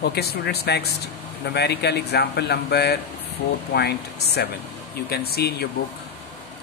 Okay students next numerical example number 4.7 you can see in your book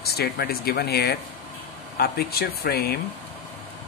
statement is given here. A picture frame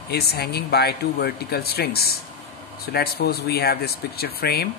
is hanging by two vertical strings. So let's suppose we have this picture frame.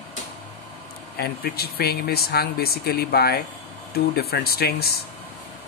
And picture frame is hung basically by two different strings.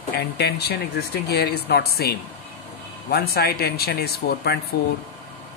And tension existing here is not same. One side tension is 4.4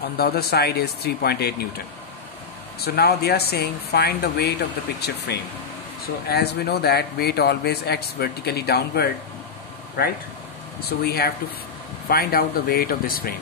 on the other side is 3.8 Newton so now they are saying find the weight of the picture frame. So as we know that weight always acts vertically downward right? So we have to find out the weight of this frame.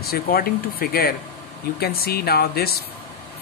So according to figure you can see now this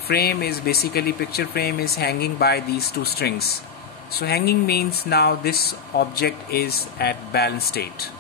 frame is basically picture frame is hanging by these two strings. So hanging means now this object is at balanced state.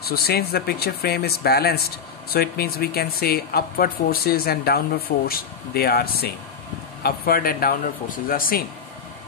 So since the picture frame is balanced so it means we can say upward forces and downward force they are same. Upward and downward forces are same.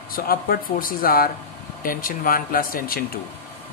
So upward forces are tension 1 plus tension 2.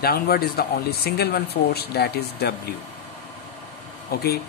Downward is the only single one force that is W. Okay.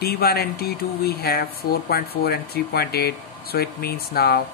T1 and T2 we have 4.4 and 3.8 so it means now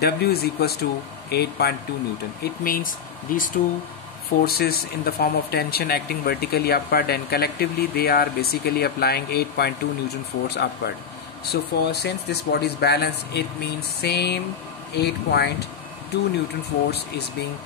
W is equals to 8.2 Newton. It means these two forces in the form of tension acting vertically upward and collectively they are basically applying 8.2 newton force upward. So for since this body is balanced it means same 8.2 newton force is being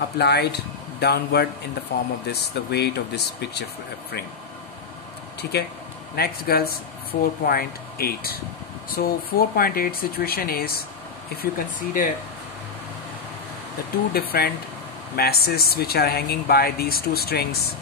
applied downward in the form of this the weight of this picture uh, frame. okay next girls 4.8 so 4.8 situation is if you consider the two different masses which are hanging by these two strings.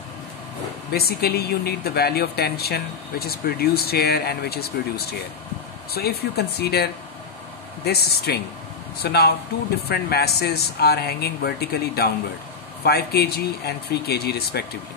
Basically you need the value of tension which is produced here and which is produced here. So if you consider this string so now two different masses are hanging vertically downward 5 kg and 3 kg respectively.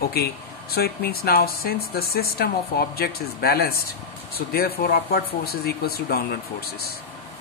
Okay? So it means now since the system of objects is balanced so therefore upward forces equals to downward forces.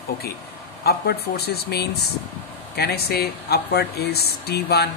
Okay? Upward forces means can I say upward is T1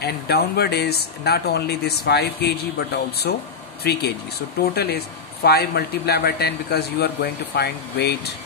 and downward is not only this 5 kg but also 3 kg. So total is 5 multiplied by 10 because you are going to find weight.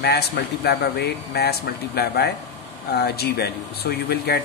Mass multiplied by weight mass multiplied by uh, g value. So you will get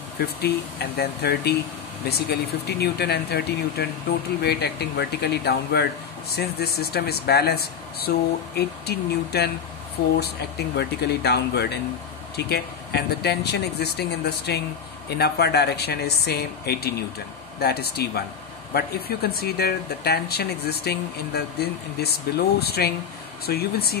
50 and then 30 basically 50 newton and 30 newton total weight acting vertically downward. Since this system is balanced so 80 newton force acting vertically downward and okay and the tension existing in the string in upward direction is same 80 newton. That is T1 but if you consider the tension existing in the in this below string so you will see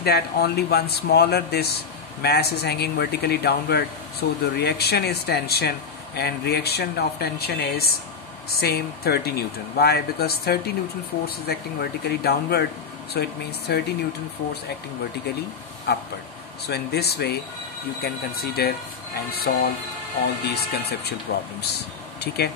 that only one smaller this mass is hanging vertically downward. So the reaction is tension and reaction of tension is same 30 newton. Why? Because 30 newton force is acting vertically downward so it means 30 newton force acting vertically upward. So in this way you can consider and solve all these conceptual problems. okay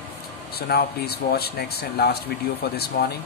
so now please watch next and last video for this morning